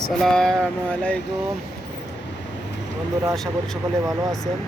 আসসালামু আলাইকুম। বন্ধুরা, আশা করি সকলে ভালো আছেন।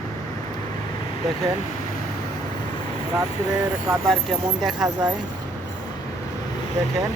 দেখেন, রাত্রের কাতার কেমন দেখা যায়? দেখেন,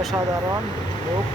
অসাধারণ রূপ।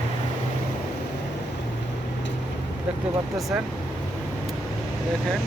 দেখতে পারতেছেন? দেখেন,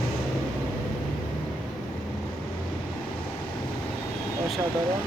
অসাধারণ।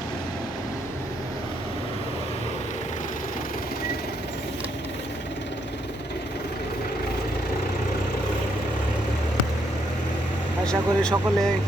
আশা করি সকলে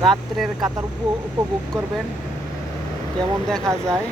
রাত্রের কাতার উপ- উপভোগ করবেন। কেমন দেখা যায়?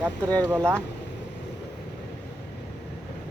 রাত্রের বেলা।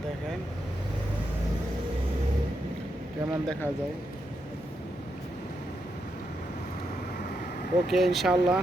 দেখেন। কেমন দেখা যায়? ওকে ইনশাল্লাহ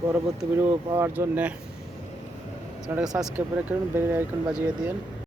পরবর্তী ভিডিও পাওয়ার জন্যে চ্যানেলটাকে সাবস্ক্রাইব করে করুন বেল আইকন বাজিয়ে দিন।